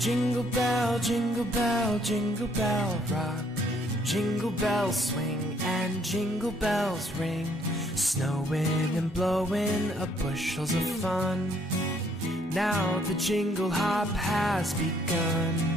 Jingle bell, jingle bell, jingle bell rock. Jingle bells swing and jingle bells ring. Snowing and blowing up bushels of fun. Now the jingle hop has begun.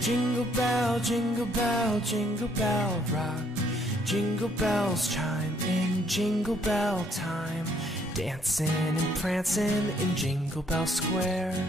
Jingle bell, jingle bell, jingle bell rock. Jingle bells chime in jingle bell time. Dancing and prancing in Jingle Bell Square.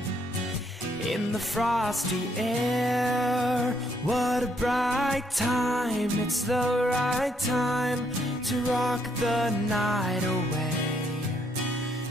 In the frosty air, what a bright time! It's the right time to rock the night away.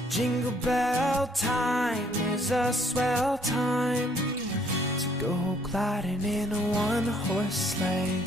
Jingle bell time is a swell time to go gliding in a one horse sleigh.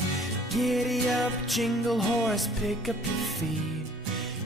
Giddy up, jingle horse, pick up your feet,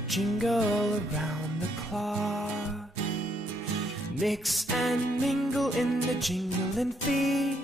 jingle around. Mix and mingle in the jingling feet.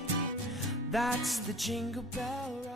That's the jingle bell.